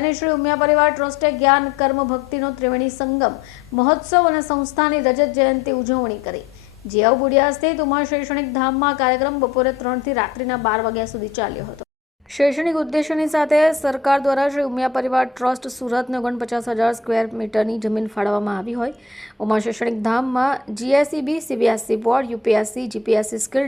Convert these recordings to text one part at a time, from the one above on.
ઉમિયાની શ્રી ઉમિયા પરિવાર ટ્રસ્ટે જ્ઞાન, કર્મ, ભક્તિનો ત્રિવેણી સંગમ, મહોત્સવ અને સંસ્થાની રજત જયંતિ ઉજવણી કરી. જીયાવ બુડિયા સ્થિત ઉમા શૈક્ષણિક ધામમાં કાર્યક્રમ બપોરે ત્રણથી રાત્રિના બાર વાગ્યા સુધી ચાલ્યો હતો. શૈક્ષણિક ઉદ્દેશોની સાથે સરકાર દ્વારા શ્રી ઉમિયા પરિવાર ટ્રસ્ટ સુરતને ઓગણપચાસ હજાર સ્ક્વેર મીટરની જમીન ફાળવવામાં આવી હોય. ઉમા શૈક્ષણિક ધામમાં GSCB, CBSC board, UPSC, GPSC skill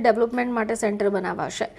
development માટે સેન્ટર બનાવાશે,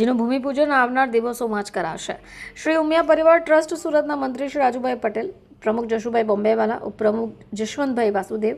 જેનું ભૂમિપૂજન આવનાર દિવસોમાં જ કરાશે. શ્રી ઉમિયા પરિવાર ટ્રસ્ટ સુરતના મંત્રી શ્રી રાજુભાઈ પટેલ પ્રમુખ જશુભાઈ બોમ્બેવાલા, ઉપપ્રમુખ જશવંતભાઈ વાસુદેવ,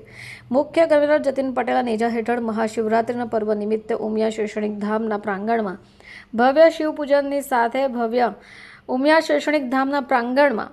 મુખ્ય કન્વીનર જતીન પટેલના નેજા હેઠળ મહાશિવરાત્રિના પર્વ નિમિત્તે ઉમિયા શૈક્ષણિક ધામના પ્રાંગણમાં ભવ્ય શિવપૂજનની સાથે ભવ્ય ઉમિયા શૈક્ષણિક ધામના પ્રાંગણમાં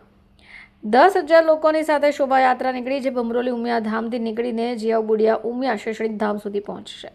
દસ હજાર લોકોની સાથે શોભાયાત્રા નીકળી, જે બમરોલી ઉમિયા ધામથી નીકળીને જીયાવ બુડિયા ઉમિયા શૈક્ષણિક ધામ સુધી પહોંચશે.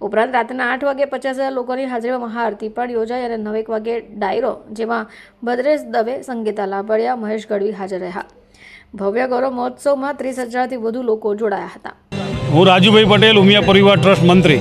ઉપરાંત રાતના આઠ વાગે પચાસ હજાર લોકોની હાજરીમાં મહાઆરતી પણ યોજાઈ અને નવેક વાગે ડાયરો, જેમાં ભદ્રેશ દવે, સંગીતા લાભડિયા મહેશ ગઢવી હાજર રહ્યા. ભવ્ય ગૌરવ મહોત્સવમાં ત્રીસ હજારથી વધુ લોકો જોડાયા હતા. હું રાજુભાઈ પટેલ, ઉમિયા પરિવાર ટ્રસ્ટ મંત્રી.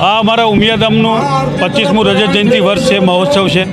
આ અમારા ઉમિયાધામનું પચીસમું રજત જયંતિ વર્ષ છે, મહોત્સવ છે.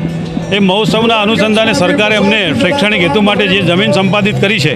એ મહોત્સવના અનુસંધાને સરકારે અમને શૈક્ષણિક હેતુ માટે જે જમીન સંપાદિત કરી છે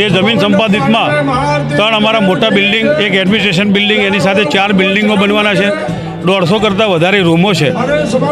તે જમીન સંપાદિતમાં. ત્રણ અમારા મોટા બિલ્ડિંગ, એક એડમિનિસ્ટ્રેશન બિલ્ડિંગ, એની સાથે ચાર બિલ્ડિંગો બનવાના છે. દોઢસો કરતાં વધારે રૂમો છે.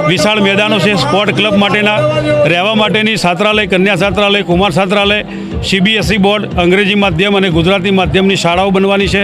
વિશાળ મેદાનો છે, સ્પોર્ટ ક્લબ માટેના. રહેવા માટેની છાત્રાલય કન્યા છાત્રાલય કુમાર છાત્રાલય સીબીએસઈ બોર્ડ, અંગ્રેજી માધ્યમ અને ગુજરાતી માધ્યમની શાળાઓ બનવાની છે.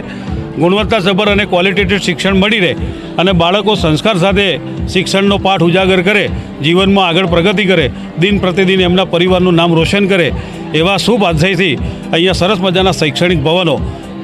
ગુણવત્તાસભર અને ક્વોલિટેટિવ શિક્ષણ મળી રહે અને બાળકો સંસ્કાર સાથે શિક્ષણનો પાઠ ઉજાગર કરે, જીવનમાં આગળ પ્રગતિ કરે, દિન પ્રતિદિન એમના પરિવારનું નામ રોશન કરે, એવા શુભ આશયથી અહીંયા સરસ મજાના શૈક્ષણિક ભવનો,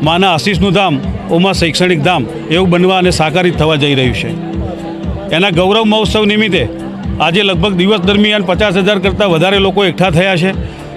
માના આશીષનું ધામ, ઉમા શૈક્ષણિક ધામ એવું બનવા અને સાકારિત થવા જઈ રહ્યું છે. એના ગૌરવ મહોત્સવ નિમિત્તે આજે લગભગ દિવસ દરમિયાન પચાસ હજાર કરતાં વધારે લોકો એકઠા થયા છે.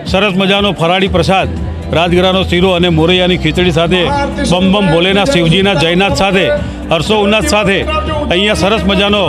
સરસ મજાનો ફરાળી પ્રસાદ રાજગરાનો શીરો અને મોરૈયાની ખીચડી સાથે બમ બમ ભોલેના શિવજીના જયનાથ સાથે હર્ષો ઉલ્લાસ સાથે. અહીંયા સરસ મજાનો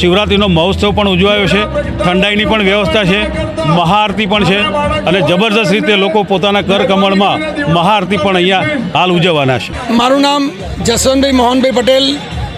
શિવરાત્રિનો મહોત્સવ પણ ઉજવાયો છે. ઠંડાઈની પણ વ્યવસ્થા છે. મહાઆરતી પણ છે. અને જબરદસ્ત રીતે લોકો પોતાના કર કમળમાં મહાઆરતી પણ અહીંયા હાલ ઉજવવાના છે. મારું નામ જસવંતભાઈ મોહનભાઈ પટેલ.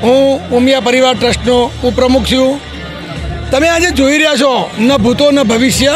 હું ઉમિયા પરિવાર ટ્રસ્ટનો ઉપપ્રમુખ છું. તમે આજે જોઈ રહ્યા છો, ન ભૂતો ન ભવિષ્ય,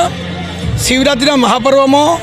શિવરાત્રિના મહાપર્વમાં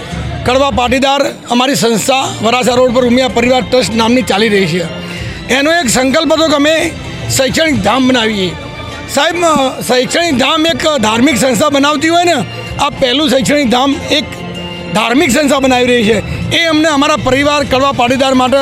કડવા પાટીદાર અમારી સંસ્થા વરાસા રોડ પર ઉમિયા પરિવાર ટ્રસ્ટ નામની ચાલી રહી છે. એનો એક સંકલ્પ હતો કે અમે શૈક્ષણિક ધામ બનાવીએ. સાહેબ શૈક્ષણિક ધામ એક ધાર્મિક સંસ્થા બનાવતી હોય ને, આ પહેલું શૈક્ષણિક ધામ એક ધાર્મિક સંસ્થા બનાવી રહી છે. એ અમને અમારા પરિવાર કડવા પાટીદાર માટે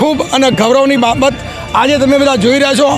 ખૂબ અને ગૌરવની બાબત. આજે તમે બધા જોઈ રહ્યા છો,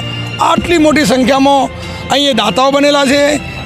આટલી મોટી સંખ્યામાં અહીંયા દાતાઓ બનેલા છે.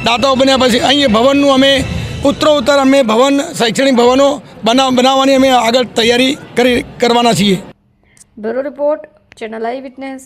દાતાઓ બન્યા પછી અહીંયા ભવનનું અમે ઉત્તરોત્તર અમે ભવન, શૈક્ષણિક ભવનો બનાવ બનાવવાની અમે આગળ તૈયારી કરી કરવાના છીએ. Bureau report, channel eye witness.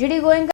GD Goenka